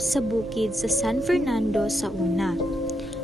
sa bukid sa San Fernando sa una.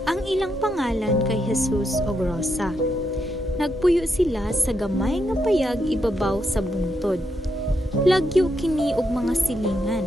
Ang ilang pangalan kay Jesus o Rosa. Nagpuyo sila sa gamay nga payag ibabaw sa bungtod. Lagyo kini og mga silingan.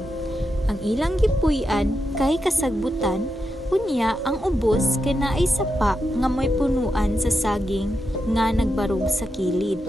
Ang ilang gipuy-an kay kasagbutan unya ang ubos kay naay sapa nga may punuan sa saging nga nagbarog sa kilid.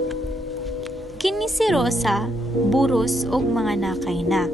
Kini si Rosa, buros og mga nakay na.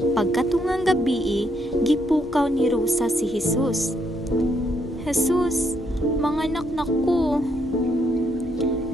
Pagkatungang gabi, gipukaw ni Rosa si Jesus. Jesus, mga naknak ko.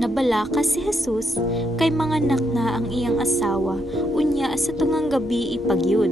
Nabalaka si Jesus kay mga anak na ang iyang asawa unya sa tungang gabi ipagyud.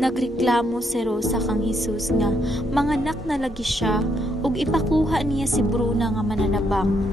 Nagreklamo si Rosa kang Jesus nga manganak na lagi siya ug ipakuha niya si Bruna nga mananabang.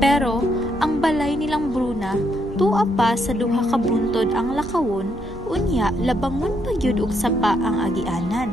Pero ang balay nilang Bruna tuwa pa sa duha ka buntod ang lakawon unya labangon pa gyud og sapa ang agianan.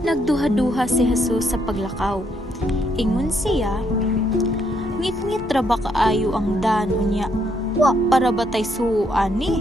Nagduha-duha si Jesus sa paglakaw. Ingon siya, ngit-ngit ra ba kaayo ang dan unya? Wa para ba tay suuan ni?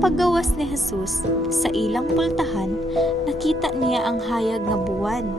Paggawas ni Jesus sa ilang pultahan, nakita niya ang hayag nga buwan.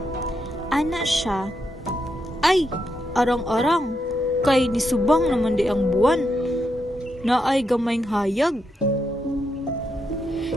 Ana siya, Ay, arang-arang, kay nisubang naman di ang buwan. Naay gamayng hayag.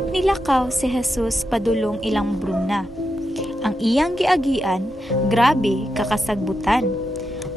Nilakaw si Jesus padulong ilang bruna. Ang iyang giagian, grabe kakasagbutan.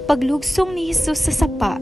Paglugsong ni Jesus sa sapa,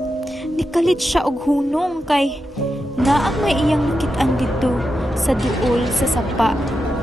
nikalit siya og hunong kay na ang may iyang nakitaan dito sa duol sa sapa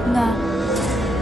nga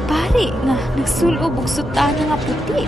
pare nga nagsulob og sutana nga puti.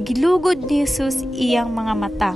Gilugod ni Jesus iyang mga mata.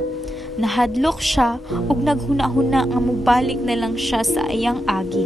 Nahadlok siya ug naghuna-huna nga mubalik na lang siya sa iyang agi.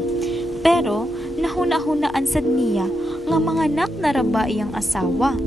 Pero nahuna-hunaan sad niya nga mga anak na raba iyang asawa.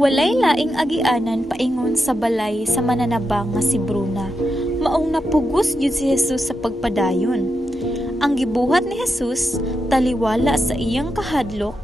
Walay laing agianan paingon sa balay sa mananabang nga si Bruna. Maong napugos gyud si Jesus sa pagpadayon. Ang gibuhat ni Jesus taliwala sa iyang kahadlok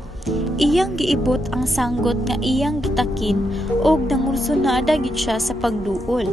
iyang giibot ang sanggot nga iyang gitakin og nangursunada gid siya sa pagduol.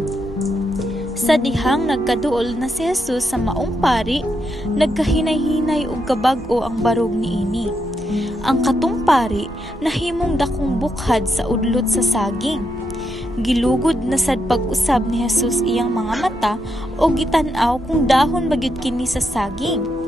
Sa dihang nagkaduol na si Jesus sa maong pari, nagkahinay-hinay og kabag-o ang barog niini. Ang katong pari nahimong dakong bukhad sa udlot sa saging. Gilugod na sad pag-usab ni Jesus iyang mga mata og gitan-aw kung dahon bagyud kini sa saging.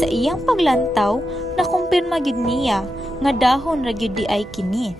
Sa iyang paglantaw, nakumpirma gid niya nga dahon ra gyud di ay kini.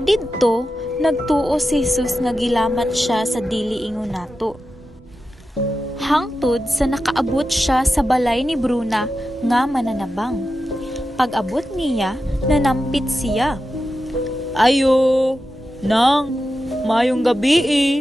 Didto, nagtuo si Jesus nga gilamat siya sa dili ingon nato. Hangtod sa nakaabot siya sa balay ni Bruna nga mananabang. Pag-abot niya, nanampit siya. Ayo, nang, mayong gabi eh.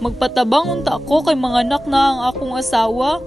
Magpatabang unta ako kay mga anak na ang akong asawa.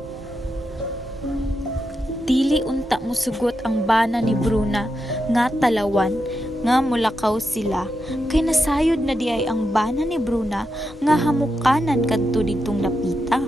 Dili unta musugot ang bana ni Bruna nga talawan nga mulakaw sila kay nasayod na di ay ang bana ni Bruna nga hamukanan kadto ditong lapita.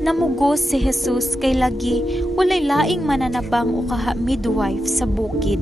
Namugos si Jesus kay lagi walay laing mananabang o kaha midwife sa bukid.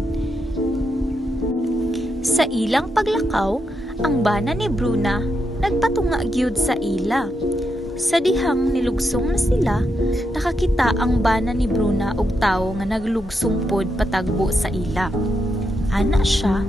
Sa ilang paglakaw, ang bana ni Bruna nagpatunga gyud sa ila. Sa dihang nilugsong na sila, nakakita ang bana ni Bruna og tawo nga naglugsong pod patagbo sa ila. Ana siya,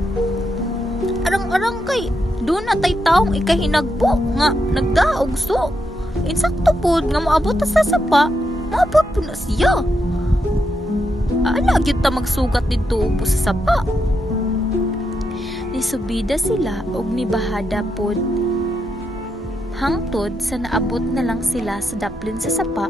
arang-arang kay doon na tay taong ikahinagpo nga nagdaog so. Insakto pod nga moabot ta sa sapa, moabot po na siya. Ala gyud ta magsugat dito upo sa sapa. Nisubida sila og nibahada pod hangtod sa naabot na lang sila sa daplin sa sapa,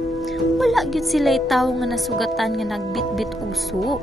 wala gyud sila tawo nga nasugatan nga nagbitbit uso.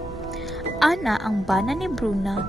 Ana ang bana ni Bruna.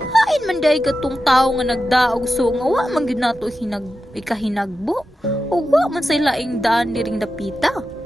Hain man day gatong tawo nga nagdaog so nga wa man gyud nato hinag ikahinagbo ug wa man sa laing daan ni ring dapita.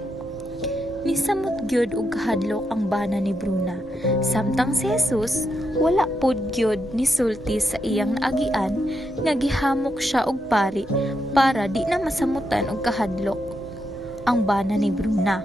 Nisamot gyud og kahadlok ang bana ni Bruna. Samtang si Jesus wala pod gyud ni sulti sa iyang naagian nga gihamok siya og pari para di na masamutan og kahadlok ang bana ni Bruna.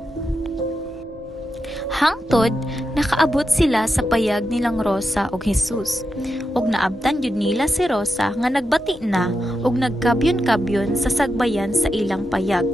Hangtod, nakaabot sila sa payag nilang Rosa og Jesus. Og naabtan yun nila si Rosa nga nagbati na og nagkabyon-kabyon sa sagbayan sa ilang payag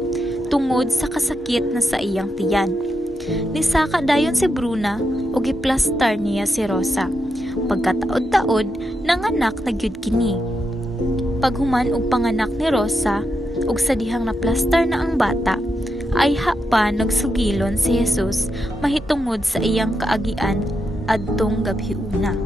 tungod sa kasakit na sa iyang tiyan. Nisaka dayon si Bruna ug giplastar niya si Rosa. Pagkataod-taod, nanganak na gyud kini. Paghuman og panganak ni Rosa, ug sa dihang naplastar na ang bata, ay pa nagsugilon si Jesus mahitungod sa iyang kaagian adtong gabhiuna.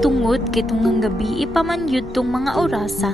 Tungod kay tungang gabi ipaman yun tong mga orasa,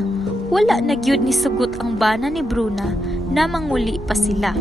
wala na gyud ni sugot ang bana ni Bruna na manguli pa sila.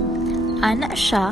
Ana siya,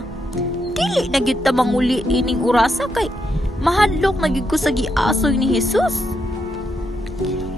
dili na gyud ta manguli ining orasa kay mahadlok na gyud ko sa giasoy ni Jesus.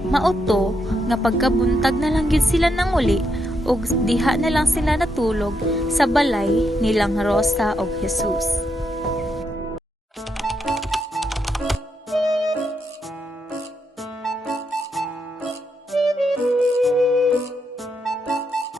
Mauto nga pagkabuntag na lang gyud sila nanguli ug diha na lang sila natulog sa balay nilang Rosa og Jesus.